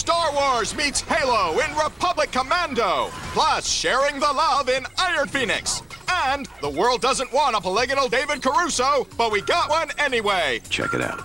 Star Wars meets Halo in Republic Commando, plus sharing the love in Iron Phoenix. And the world doesn't want a polygonal David Caruso, but we got one anyway. Check it out.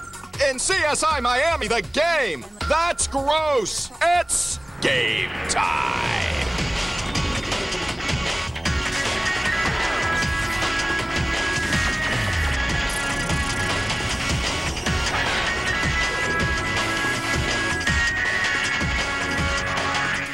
In CSI Miami, the game. That's gross. It's game time.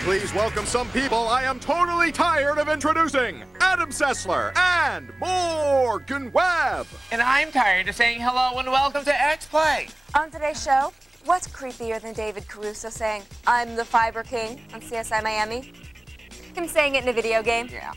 Please welcome some people I am totally tired of introducing. Adam Sessler and Morgan Webb. And I'm tired of saying hello and welcome to X-Play. On today's show, what's creepier than David Caruso saying, I'm the Fiber King on CSI Miami? Him saying it in a video game? Yeah.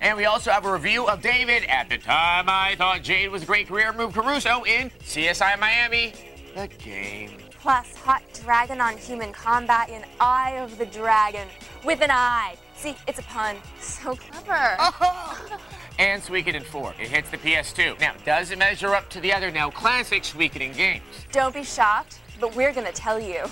And we also have a review of David. At the time, I thought Jade was a great career move Caruso in CSI Miami, the game. Plus, Hot Dragon on Human Combat in I of the Dragon with an I. See, it's a pun. So clever. Oh. and Suikoden 4. It hits the PS2. Now, does it measure up to the other now classic Suikoden games? Don't be shocked, but we're gonna tell you.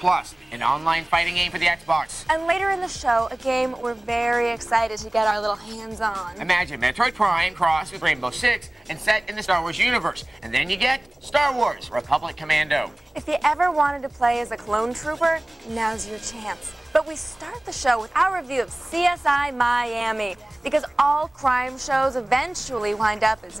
Plus, an online fighting game for the Xbox. And later in the show, a game we're very excited to get our little hands on. Imagine Metroid Prime crossed with Rainbow Six and set in the Star Wars universe. And then you get Star Wars Republic Commando. If you ever wanted to play as a clone trooper, now's your chance. But we start the show with our review of CSI Miami, because all crime shows eventually wind up as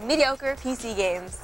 mediocre PC games.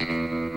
Hmm.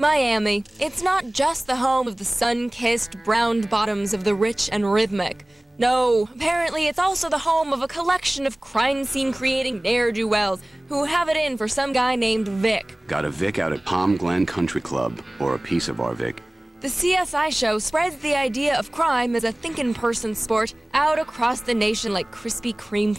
Miami. It's not just the home of the sun-kissed, browned bottoms of the rich and rhythmic. No, apparently it's also the home of a collection of crime scene creating ne'er-do-wells who have it in for some guy named Vic. Got a Vic out at Palm Glen Country Club, or a piece of our Vic. The CSI show spreads the idea of crime as a thinking person sport out across the nation like Krispy Kreme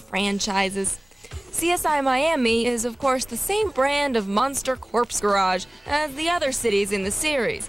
franchises. CSI Miami is, of course, the same brand of monster corpse garage as the other cities in the series.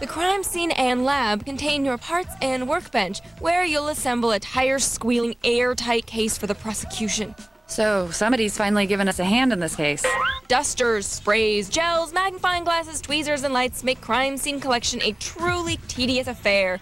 The crime scene and lab contain your parts and workbench, where you'll assemble a tire squealing, airtight case for the prosecution. So, somebody's finally given us a hand in this case. Dusters, sprays, gels, magnifying glasses, tweezers, and lights make crime scene collection a truly tedious affair.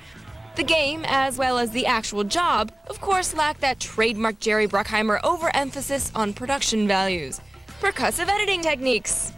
The game, as well as the actual job, of course lack that trademark Jerry Bruckheimer overemphasis on production values. Percussive editing techniques.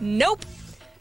Nope.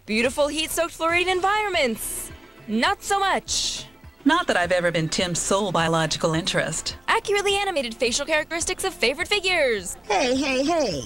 Beautiful heat-soaked fluorine environments. Not so much. Not that I've ever been Tim's sole biological interest. Accurately animated facial characteristics of favorite figures. Hey, hey, hey.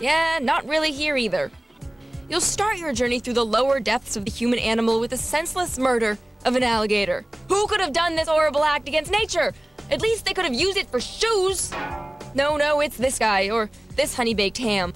Yeah, not really here either. You'll start your journey through the lower depths of the human animal with a senseless murder of an alligator. Who could have done this horrible act against nature? At least they could have used it for shoes. No, no, it's this guy, or this honey baked ham.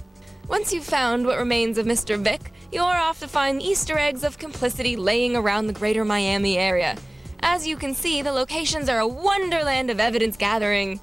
Once you've found what remains of Mr. Vic, you're off to find the Easter eggs of complicity laying around the greater Miami area. As you can see, the locations are a wonderland of evidence gathering.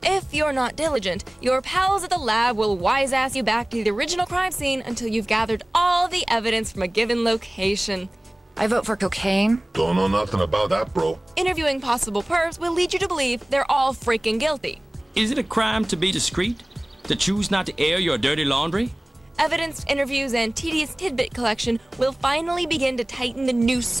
If you're not diligent, your pals at the lab will wise ass you back to the original crime scene until you've gathered all the evidence from a given location. I vote for cocaine. Don't know nothing about that, bro. Interviewing possible perps will lead you to believe they're all freaking guilty. Is it a crime to be discreet? To choose not to air your dirty laundry? Evidence, interviews, and tedious tidbit collection will finally begin to tighten the noose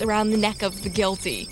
around the neck of the guilty.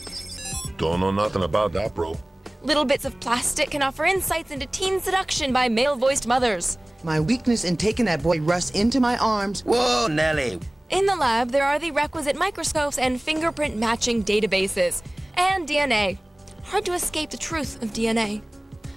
Don't know nothing about that, bro. Little bits of plastic can offer insights into teen seduction by male-voiced mothers. My weakness in taking that boy Russ into my arms. Whoa, Nelly. In the lab, there are the requisite microscopes and fingerprint matching databases. And DNA. Hard to escape the truth of DNA.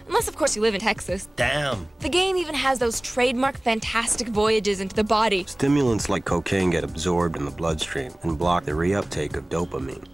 Unless, of course, you live in Texas. Damn. The game even has those trademark fantastic voyages into the body. Stimulants like cocaine get absorbed in the bloodstream and block the reuptake of dopamine.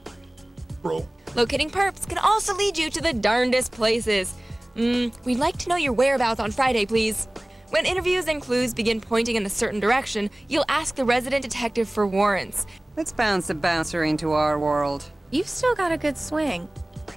Bro. Locating perps can also lead you to the darndest places. Mmm, we'd like to know your whereabouts on Friday, please. When interviews and clues begin pointing in a certain direction, you'll ask the resident detective for warrants. Let's bounce the bouncer into our world. You've still got a good swing,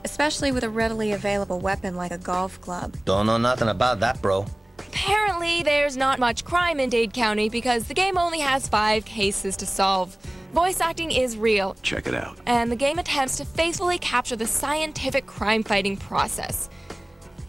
especially with a readily available weapon like a golf club. Don't know nothing about that, bro. Apparently, there's not much crime in Dade County because the game only has five cases to solve. Voice acting is real. Check it out. And the game attempts to faithfully capture the scientific crime fighting process.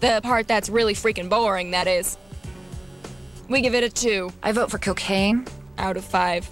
The part that's really freaking boring, that is. We give it a two. I vote for cocaine. Out of five.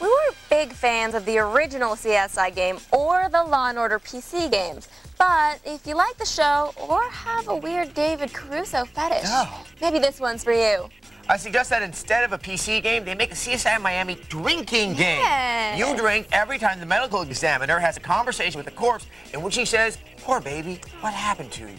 We weren't big fans of the original CSI game or the Law and Order PC games. But if you like the show or have a weird David Caruso fetish, Oh. maybe this one's for you. I suggest that instead of a PC game, they make a CSI Miami drinking game. Yeah. You drink every time the medical examiner has a conversation with the corpse in which he says, Poor baby, what happened to you?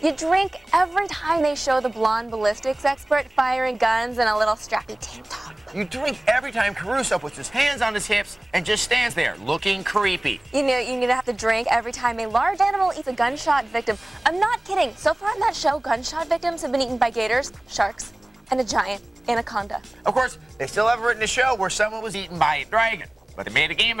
You drink every time they show the blonde ballistics expert firing guns in a little strappy tank top. You drink every time Caruso puts his hands on his hips and just stands there looking creepy. You know, you're gonna have to drink every time a large animal eats a gunshot victim. I'm not kidding. So far in that show, gunshot victims have been eaten by gators, sharks, and a giant anaconda. Of course, they still haven't written a show where someone was eaten by a dragon, but they made a game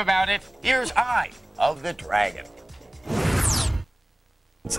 about it. Here's I of the Dragon.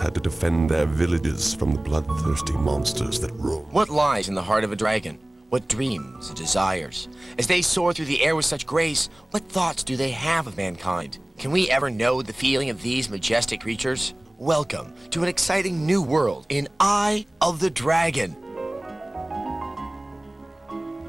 Had to defend their villages from the bloodthirsty monsters that roam. What lies in the heart of a dragon? What dreams and desires? As they soar through the air with such grace, what thoughts do they have of mankind? Can we ever know the feeling of these majestic creatures? Welcome to an exciting new world in I of the Dragon.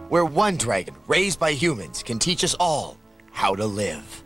Where one dragon, raised by humans, can teach us all how to live.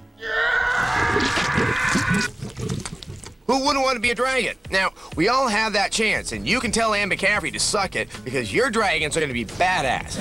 Who wouldn't want to be a dragon? Now, we all have that chance, and you can tell Anne McCaffrey to suck it because your dragons are going to be badass.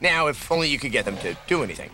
Now, if only you could get them to do anything.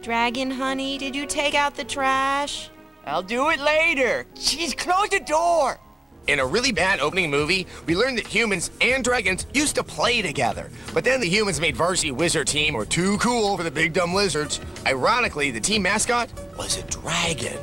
Dragon, honey, did you take out the trash? I'll do it later. She's close the door. In a really bad opening movie, we learned that humans and dragons used to play together. But then the humans made Varsity Wizard Team were too cool for the big dumb lizards. Ironically, the team mascot was a dragon.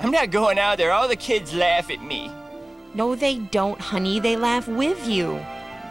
I'm not going out there. All the kids laugh at me. No, they don't, honey. They laugh with you.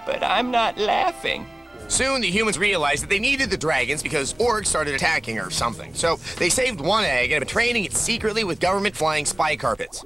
But I'm not laughing. Soon the humans realized that they needed the dragons because orcs started attacking or something. So they saved one egg and have been training it secretly with government flying spy carpets.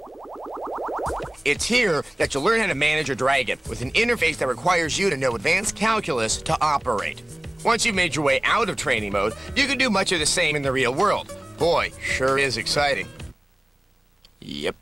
It's here that you'll learn how to manage a dragon with an interface that requires you to know advanced calculus to operate. Once you've made your way out of training mode, you can do much of the same in the real world. Boy, sure is exciting. Yep.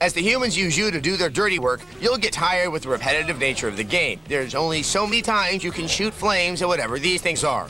As the humans use you to do their dirty work, you'll get tired with the repetitive nature of the game. There's only so many times you can shoot flames or whatever these things are.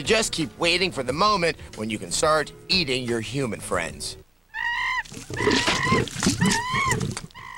You just keep waiting for the moment when you can start eating your human friends.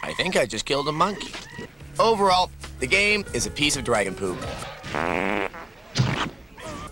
I think I just killed a monkey. Overall, the game is a piece of dragon poop.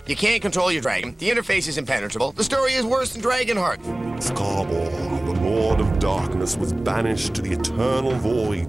You can't control your dragon. The interface is impenetrable. The story is worse than Dragonheart. Skarbor, the Lord of Darkness, was banished to the eternal void.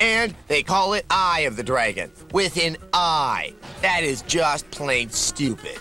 And they call it I of the Dragon, with an I. That is just plain stupid.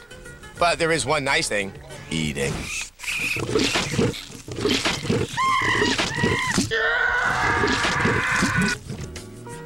But there is one nice thing eating.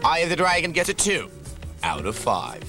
I of the Dragon gets a two out of five.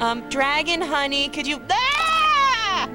Um, Dragon, honey, could you. Ah!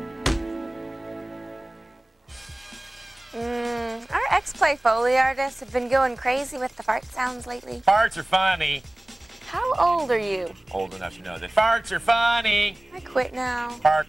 Mm, our X-Play Foley artists have been going crazy with the fart sounds lately. Farts are funny. How old are you? Old enough to know that farts are funny. I quit now. Fart.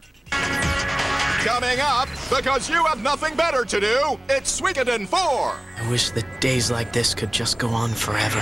Coming up, because you have nothing better to do, it's Suikoden 4. I wish that days like this could just go on forever.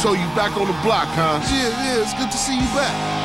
So you back on the block, huh? Yeah, yeah, it's good to see you back.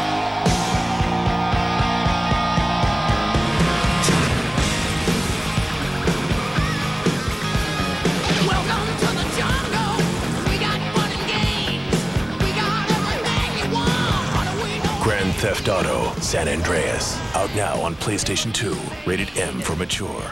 Theft Auto San Andreas. Out now on PlayStation 2. Rated M for mature.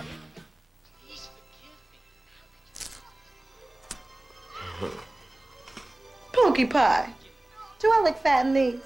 Pookie Pie, do I look fat in these?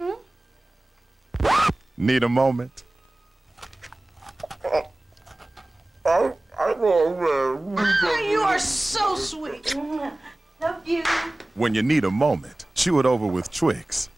Hmm? Need a moment? You are so sweet. Mm, love you. When you need a moment, chew it over with Twix.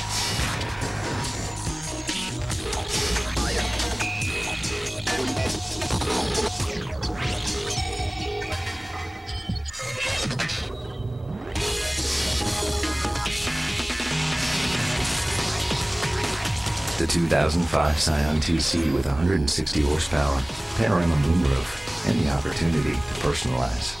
2005 Scion TC with 160 horsepower, panorama moonroof, and the opportunity to personalize.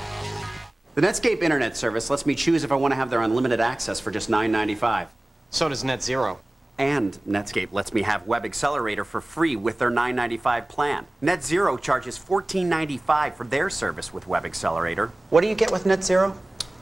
The Netscape internet service lets me choose if I want to have their unlimited access for just $9.95. So does Net Zero. And Netscape lets me have Web Accelerator for free with their $9.95 plan. Net Zero charges $14.95 for their service with Web Accelerator. What do you get with Net Zero?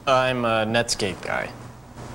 I'm a Netscape guy.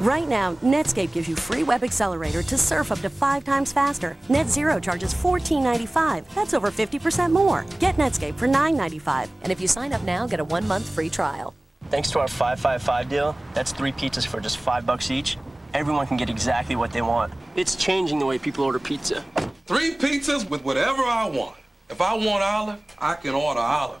Right now, Netscape gives you free Web Accelerator to surf up to five times faster. Net Zero charges $14.95. That's over 50% more. Get Netscape for $9.95. And if you sign up now, get a one month free trial. Thanks to our 555 deal, that's three pizzas for just five bucks each. Everyone can get exactly what they want. It's changing the way people order pizza. Three pizzas with whatever I want. If I want olive, I can order olive.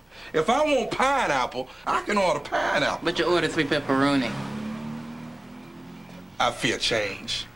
If I want pineapple, I can order pineapple. But you ordered three pepperoni. I fear change.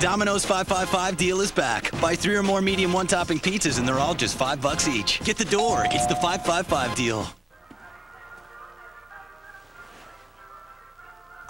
Domino's 555 deal is back. Buy three or more medium one-topping pizzas and they're all just five bucks each. Get the door. It's the 555 deal.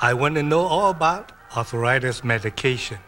I want to know all about arthritis medication.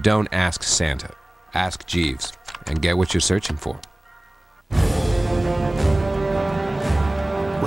Don't ask Santa. Ask Jeeves and get what you're searching for.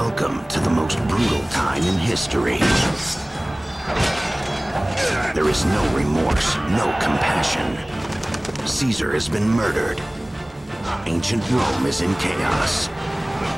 Welcome to the most brutal time in history. There is no remorse, no compassion. Caesar has been murdered. Ancient Rome is in chaos.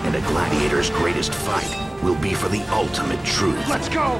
And a gladiator's greatest fight will be for the ultimate truth. Let's go!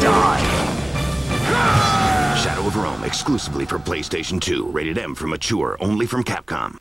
Die! Shadow of Rome, exclusively for PlayStation 2. Rated M for mature, only from Capcom.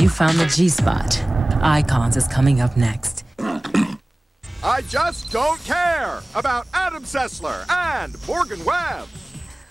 You found the G-spot. Icons is coming up next. I just don't care about Adam Sessler and Morgan Webb.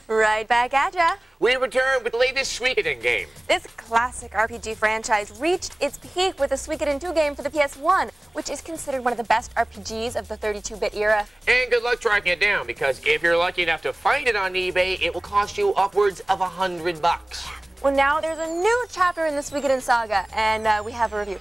Right back at ya. We return with the latest Suikoden game. This classic RPG franchise reached its peak with the Suikoden 2 game for the PS1, which is considered one of the best RPGs of the 32-bit era. And good luck tracking it down, because if you're lucky enough to find it on eBay, it will cost you upwards of a hundred bucks. Well, now there's a new chapter in the Suikoden saga, and uh, we have a review.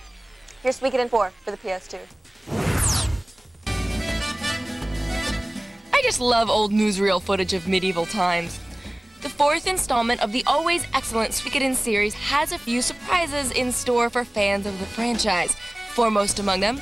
Here's in 4 for the PS2. I just love old newsreel footage of medieval times. The fourth installment of the always excellent Suikoden series has a few surprises in store for fans of the franchise. Foremost among them,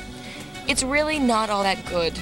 it's really not all that good.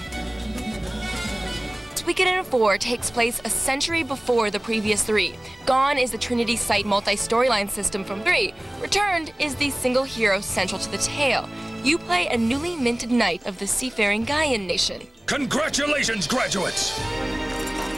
Suikoden 4 takes place a century before the previous three. Gone is the Trinity Sight multi-storyline system from 3. Returned is the single hero central to the tale. You play a newly minted knight of the seafaring Gaien nation. Congratulations, graduates!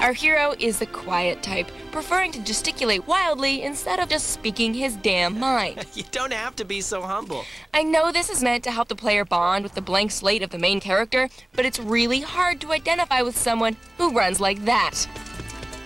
Our hero is the quiet type, preferring to gesticulate wildly instead of just speaking his damn mind. you don't have to be so humble. I know this is meant to help the player bond with the blank slate of the main character, but it's really hard to identify with someone who runs like that.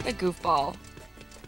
The goofball.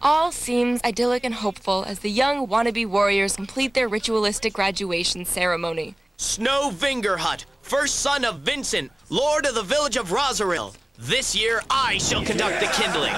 All seems idyllic and hopeful as the young wannabe warriors complete their ritualistic graduation ceremony. Snow Vingerhut, first son of Vincent, lord of the village of Razril. This year, I shall conduct the kindling.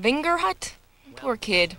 Vingerhut? Poor kid.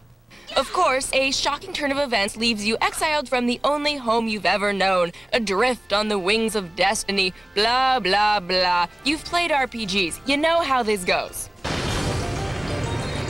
Of course, a shocking turn of events leaves you exiled from the only home you've ever known, adrift on the wings of destiny, blah, blah, blah. You've played RPGs, you know how this goes.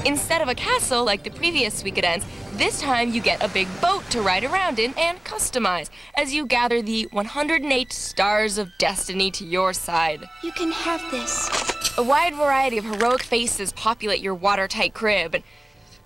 Instead of a castle like the previous Suikodens, this time you get a big boat to ride around in and customize as you gather the 108 stars of destiny to your side. You can have this. A wide variety of heroic faces populate your watertight crib. And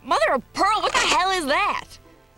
Mother of Pearl, what the hell is that?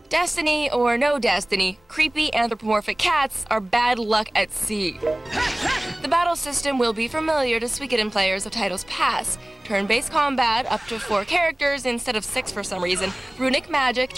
Destiny or no destiny, creepy anthropomorphic cats are bad luck at sea. The battle system will be familiar to Suikoden players of titles past. Turn-based combat, up to four characters instead of six for some reason, runic magic,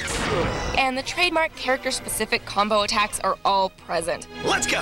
and the trademark character-specific combo attacks are all present. Let's go!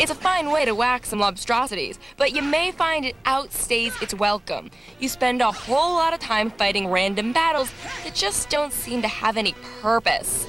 It's a fine way to whack some lobstrosities, but you may find it outstays its welcome. You spend a whole lot of time fighting random battles that just don't seem to have any purpose.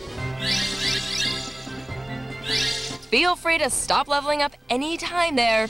Feel free to stop leveling up anytime there.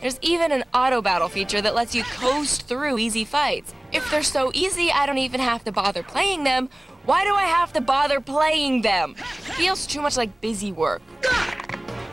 There's even an auto battle feature that lets you coast through easy fights. If they're so easy I don't even have to bother playing them, Why do I have to bother playing them? Feels too much like busy work.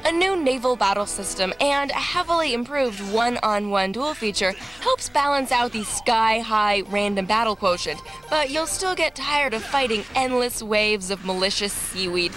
A new naval battle system and a heavily improved one-on-one duel feature helps balance out the sky-high random battle quotient, but you'll still get tired of fighting endless waves of malicious seaweed.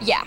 Yeah,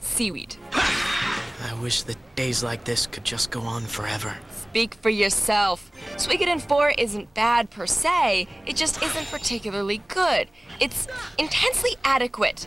seaweed. I wish that days like this could just go on forever. Speak for yourself. Suikoden 4 isn't bad per se, it just isn't particularly good. It's intensely adequate.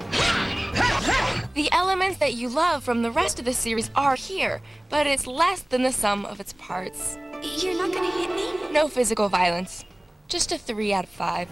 The elements that you love from the rest of the series are here, but it's less than the sum of its parts. You're not gonna hit me? No physical violence. Just a 3 out of 5.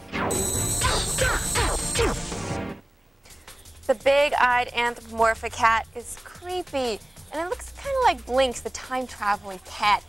The big-eyed anthropomorphic cat is creepy, and it looks kind of like Blinx, the time-traveling cat.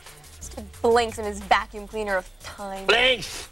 Just Blinx in his vacuum cleaner of time. Blinx!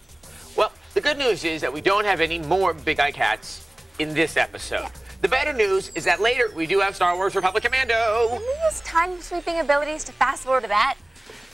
Well, the good news is that we don't have any more Big Eye Cats in this episode. The better news is that later we do have Star Wars Republic Commando. Can we use time-sweeping abilities to fast-forward to that?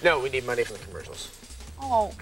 No, we need money from the commercials. Oh.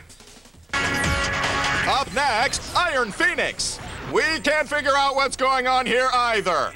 Up next, Iron Phoenix. We can't figure out what's going on here either.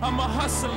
I'm a hustler,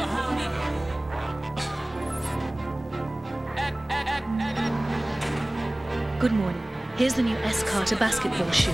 Good morning. Here's the new S Carter basketball shoe.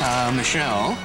Uh, Michelle,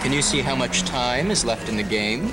can you see how much time is left in the game?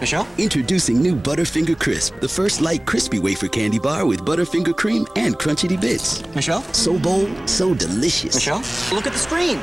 Michelle? Introducing new Butterfinger Crisp, the first light crispy wafer candy bar with Butterfinger cream and crunchy bits. Michelle? So bold, so delicious. Michelle? Look at the screen.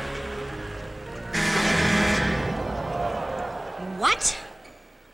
What?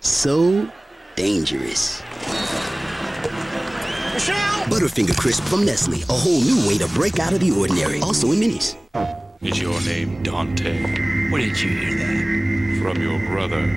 So dangerous. Michelle! Butterfinger Crisp from Nestle, a whole new way to break out of the ordinary. Also in minis. Is your name Dante? Where did you hear that? From your brother.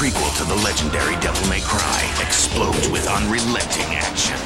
The prequel to the legendary Devil May Cry explodes with unrelenting action.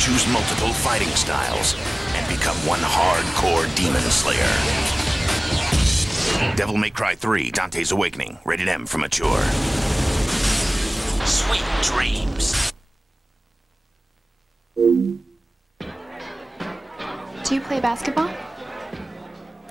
Choose multiple fighting styles and become one hardcore demon slayer. Devil May Cry 3 Dante's Awakening, rated M for mature. Sweet dreams. Do you play basketball?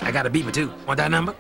I got a beaver too. Want that number?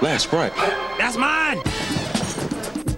Last Sprite. That's mine.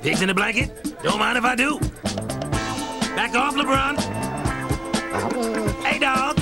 Pigs in the blanket. Don't mind if I do. Back off, LeBron. Hey, dog.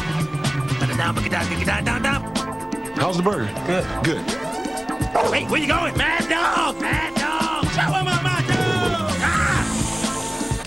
How's the burger? Good. Good. Wait, where you going? Mad dog! Mad dog! Show him up, my dog! Ah!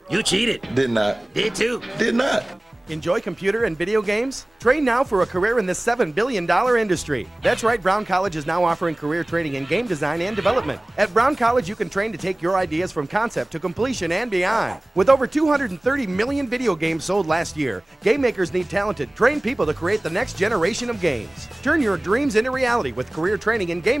You cheated. Did not. Did too. Did not. Enjoy computer and video games? Train now for a career in this $7 billion industry. That's right, Brown College is now offering career training in game design and development. At Brown College, you can train to take your ideas from concept to completion and beyond. With over 230 million video games sold last year, game makers need talented, trained people to create the next generation of games. Turn your dreams into reality with career training in game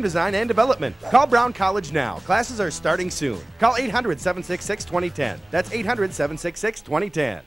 design and development. Call Brown College now. Classes are starting soon. Call 800 766 2010. That's 800 766 2010.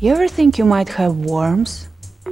You ever think you might have worms?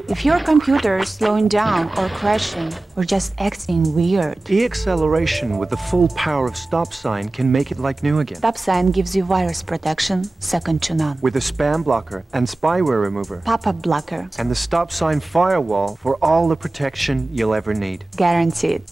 If your computer is slowing down or crashing or just acting weird, E-acceleration with the full power of StopSign can make it like new again. StopSign gives you virus protection second to none. With a spam blocker and spyware remover. Pop-up blocker, And the StopSign firewall for all the protection you'll ever need. guaranteed.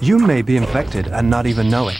You may be infected and not even know it.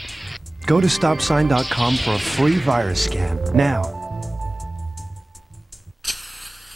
Go to stopsign.com for a free virus scan now.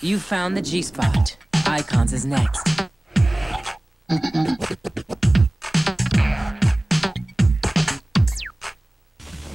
You found the G spot. Icons is next.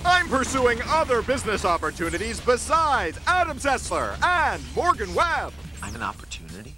I'm pursuing other business opportunities besides Adam Sessler and Morgan Webb. I'm an opportunity.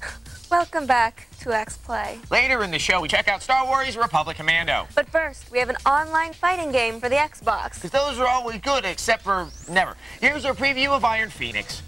Welcome back to X Play. Later in the show, we check out Star Wars Republic Commando. But first, we have an online fighting game for the Xbox. Because those are always good, except for never. Here's our preview of Iron Phoenix.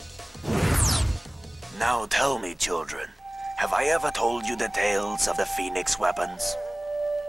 Now tell me, children, have I ever told you the tales of the Phoenix weapons?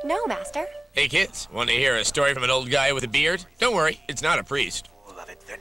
No, Master. Hey kids, want to hear a story from an old guy with a beard? Don't worry, it's not a priest.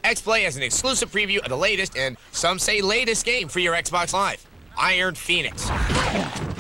X-Play has an exclusive preview of the latest and some say latest game for your Xbox Live. Iron Phoenix.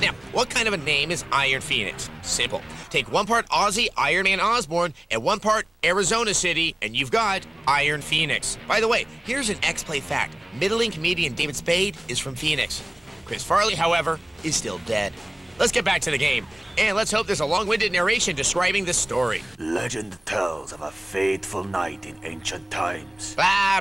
Now, what kind of a name is Iron Phoenix? Simple. Take one part Ozzy Iron Man Osbourne and one part Arizona City, and you've got Iron Phoenix. By the way, here's an X-Play fact. Middling comedian David Spade is from Phoenix. Chris Farley, however, is still dead. Let's get back to the game, and let's hope there's a long-winded narration describing the story. Legend tells of a fateful night in ancient times. Blah,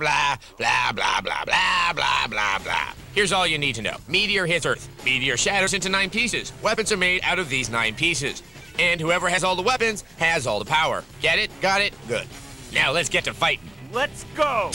blah, blah, blah, blah, blah, blah, blah, blah. Here's all you need to know. Meteor hits Earth. Meteor shatters into nine pieces. Weapons are made out of these nine pieces. And whoever has all the weapons has all the power. Get it? Got it? Good. Now let's get to fighting. Let's go!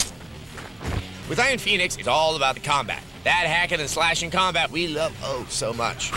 With Iron Phoenix, it's all about the combat. That hacking and slashing combat we love oh so much.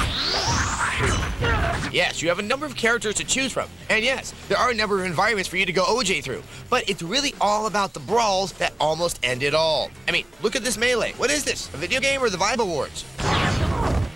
Yes, you have a number of characters to choose from. And yes, there are a number of environments for you to go OJ through. But it's really all about the brawls that almost end it all. I mean, look at this melee. What is this? A video game or the Vibe Awards?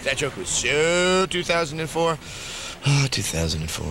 That joke was so 2004. Oh, ah, 2004.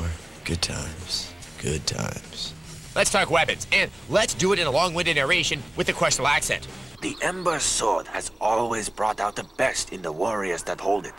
Good times. Good times. Let's talk weapons, and let's do it in a long-winded narration with a questionable accent. The Ember Sword has always brought out the best in the warriors that hold it.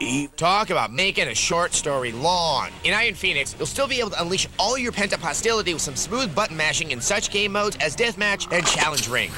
Eve. Talk about making a short story long. In Iron Phoenix, you'll still be able to unleash all your pent-up hostility with some smooth button mashing in such game modes as Deathmatch and Challenge Ring.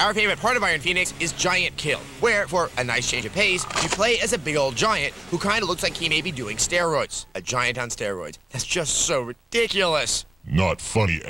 Our favorite part of Iron Phoenix is Giant Kill, where, for a nice change of pace, you play as a big old giant who kind of looks like he may be doing steroids. A giant on steroids. That's just so ridiculous. Not funny.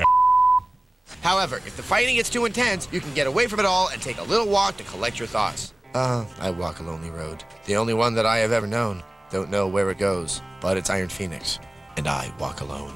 However, if the fighting gets too intense, you can get away from it all and take a little walk to collect your thoughts. Uh, I walk a lonely road. The only one that I have ever known. Don't know where it goes, but it's Iron Phoenix. And I walk alone.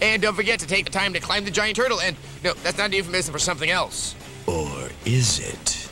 And don't forget to take the time to climb the giant turtle. And no, that's not an euphemism for something else. Or is it?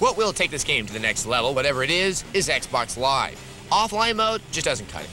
What will take this game to the next level, whatever it is, is Xbox Live. Offline mode just doesn't cut it.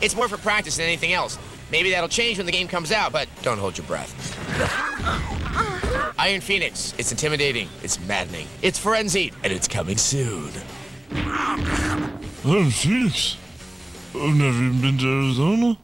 It's more for practice than anything else. Maybe that'll change when the game comes out, but don't hold your breath. Iron Phoenix. It's intimidating. It's maddening. It's frenzied. And it's coming soon. Iron Phoenix? I've never even been to Arizona.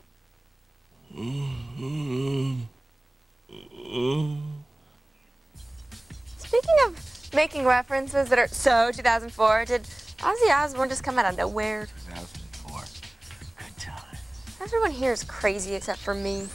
Speaking of making references that are so 2004, did Ozzy Osbourne just come out of nowhere? 2004. Good times. Everyone here is crazy except for me.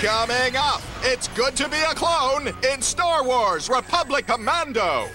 Coming up, it's good to be a clone in Star Wars Republic Commando.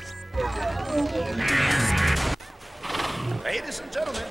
Ladies and gentlemen,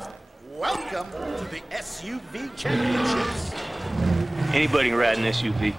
welcome to the SUV Championships. Anybody can ride an SUV.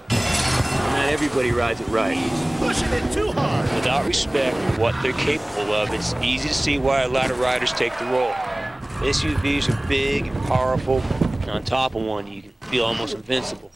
Not everybody rides it right. Pushing it too hard. Without respect for what they're capable of, it's easy to see why a lot of riders take the role. SUVs are big and powerful, and on top of one, you can feel almost invincible.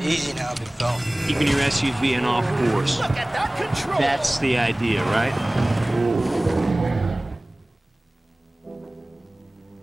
Easy now, big fella. Keeping your SUV in off course. Look at that control. That's the idea, right?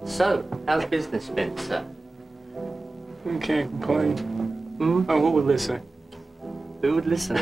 So, how's business been, sir? You can't complain. Hmm? Oh, who would listen? Who would listen?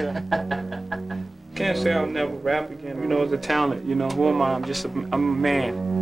Can't say I'll never rap again. You know, as a talent, you know, who am I? I'm just a, I'm a man.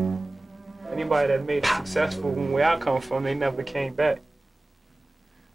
Anybody that made it successful from where I come from, they never came back.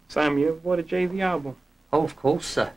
Simon, you ever bought a Jay-Z album? Oh, of course, sir.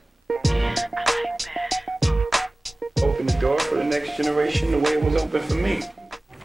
Open the door for the next generation the way it was open for me.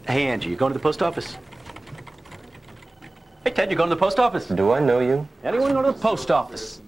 Hey, Angie, you going to the post office? Hey, Ted, you going to the post office? Do I know you? Anyone go to the post office?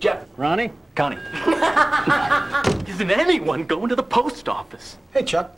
Jeff, Ronnie, Connie. Isn't anyone going to the post office? Hey, Chuck.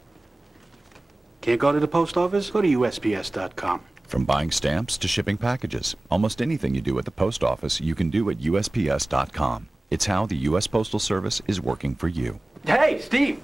Can't go to the post office? Go to USPS.com. From buying stamps to shipping packages, almost anything you do at the post office, you can do at USPS.com. It's how the U.S. Postal Service is working for you. Hey, Steve.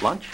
Lunch?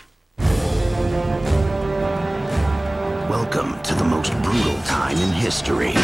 Welcome to the most brutal time in history.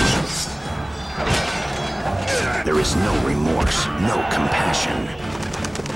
There is no remorse, no compassion.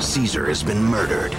Caesar has been murdered.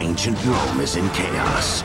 Ancient Rome is in chaos.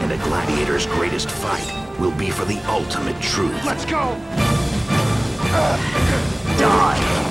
And a gladiator's greatest fight will be for the ultimate truth. Let's go! Die!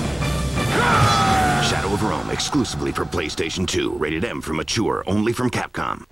Shadow of Rome, exclusively for PlayStation 2. Rated M for mature, only from Capcom.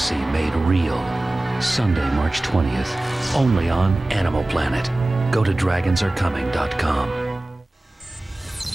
Legacy made real. Sunday, March 20th, only on Animal Planet. Go to dragonsarecoming.com.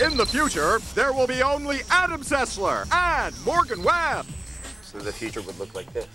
In the future, there will be only Adam Sessler and Morgan Webb. So the future would look like this.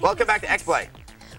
Welcome back to X-Play.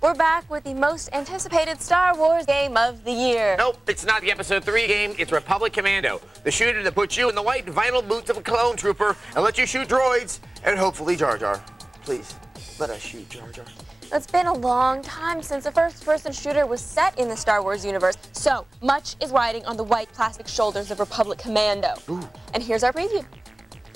We're back with the most anticipated Star Wars game of the year. Nope, it's not the Episode 3 game, it's Republic Commando. The shooter that puts you in the white vinyl boots of a clone trooper and lets you shoot droids and hopefully Jar Jar. Please, let us shoot Jar Jar. It's been a long time since a first-person shooter was set in the Star Wars universe, so much is riding on the white plastic shoulders of Republic Commando. Ooh. And here's our preview.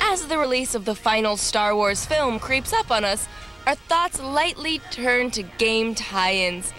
As the release of the final Star Wars film creeps up on us, our thoughts lightly turn to game tie-ins.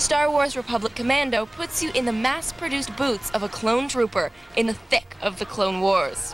Star Wars Republic Commando puts you in the mass-produced boots of a clone trooper in the thick of the Clone Wars.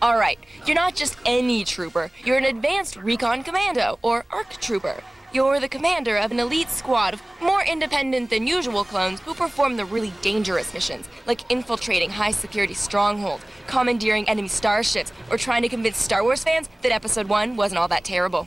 All right, you're not just any trooper. You're an advanced recon commando, or ARC trooper. You're the commander of an elite squad of more independent than usual clones who perform the really dangerous missions, like infiltrating high security strongholds, commandeering enemy starships, or trying to convince Star Wars fans that Episode 1 wasn't all that terrible.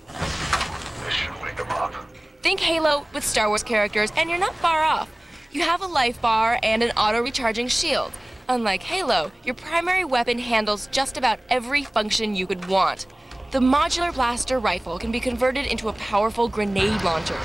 This should wake them up. Think Halo with Star Wars characters, and you're not far off. You have a life bar and an auto recharging shield. Unlike Halo, your primary weapon handles just about every function you could want. The modular blaster rifle can be converted into a powerful grenade launcher.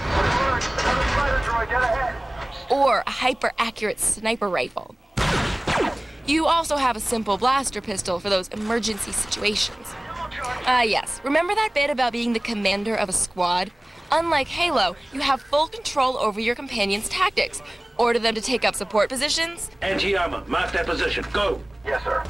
Or a hyper accurate sniper rifle. You also have a simple blaster pistol for those emergency situations. Ah, yes. Remember that bit about being the commander of a squad? Unlike Halo, you have full control over your companions' tactics. Order them to take up support positions, Anti-armor, mark that position. Go. Yes, sir.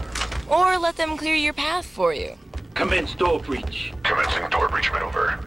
or let them clear your path for you. Commence door breach. Commencing door breach maneuver.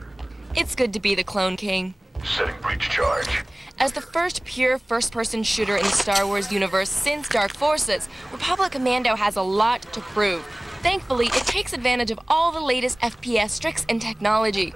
It's good to be the Clone King. Setting breach charge. As the first pure first person shooter in the Star Wars universe since Dark Forces, Republic Commando has a lot to prove. Thankfully, it takes advantage of all the latest FPS tricks and technology.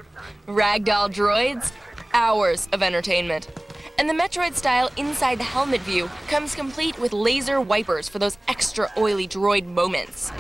Ragdoll droids, hours of entertainment. And the Metroid style inside the helmet view comes complete with laser wipers for those extra oily droid moments.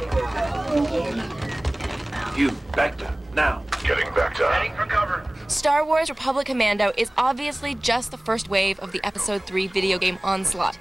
You, back to now. Getting back to. Heading for cover. Star Wars Republic Commando is obviously just the first wave of the Episode 3 video game onslaught.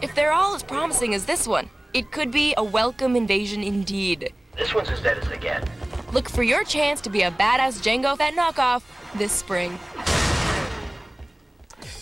If they're all as promising as this one, it could be a welcome invasion indeed. This one's as dead as they get. Look for your chance to be a badass Jango Fett knockoff this spring.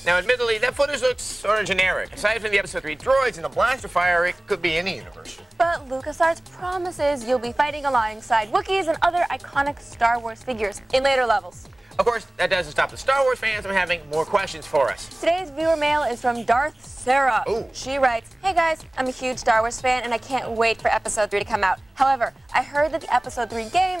Now, admittedly, that footage looks sort of generic. Aside from the Episode 3 droids and the blaster fire, it could be any universe. But LucasArts promises you'll be fighting alongside Wookiees and other iconic Star Wars figures in later levels. Of course, that doesn't stop the Star Wars fans from having more questions for us. Today's viewer mail is from Darth Sarah. She writes, Hey guys, I'm a huge Star Wars fan and I can't wait for Episode 3 to come out. However, I heard that the Episode 3 game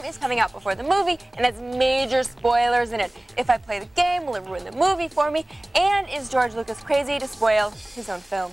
is coming out before the movie and has major spoilers in it. If I play the game, will it ruin the movie for me? And is George Lucas crazy to spoil his own film?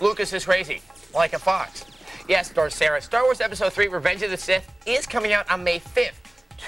Lucas is crazy, like a fox. Yes, Darth Sarah, Star Wars Episode 3 Revenge of the Sith is coming out on May 5th,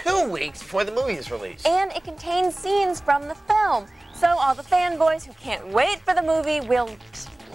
two weeks before the movie is released. And it contains scenes from the film. So all the fanboys who can't wait for the movie will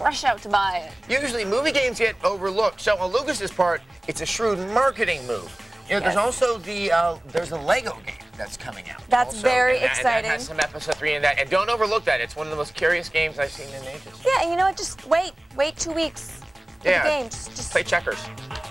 rush out to buy it. Usually, movie games get overlooked, so on Lucas's part, it's a shrewd marketing move. You know, there's also the uh, there's a Lego game that's coming out. That's also, very and that- and exciting. that has some episode three in that, and don't overlook that. It's one of the most curious games I've seen in ages. Yeah, and you know what? Just wait. Wait two weeks for Yeah. the game. Just, just Play checkers,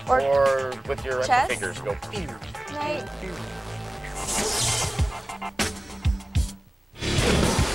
Or- or, with your figures, go. right.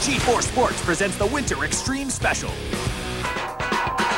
G4 Sports presents the Winter Extreme Special.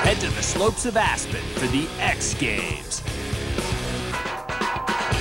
Head to the slopes of Aspen for the X Games.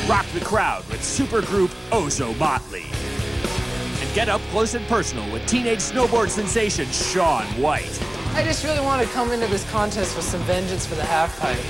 Rock the crowd with supergroup Ozomatli. And get up close and personal with teenage snowboard sensation Shaun White. I just really want to come into this contest with some vengeance for the half pipe.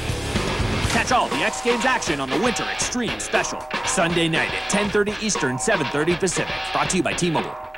Catch all the X Games action on the Winter Extreme Special. Sunday night at 10:30 Eastern, 7:30 Pacific. Brought to you by T-Mobile.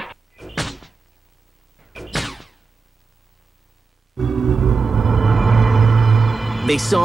They saw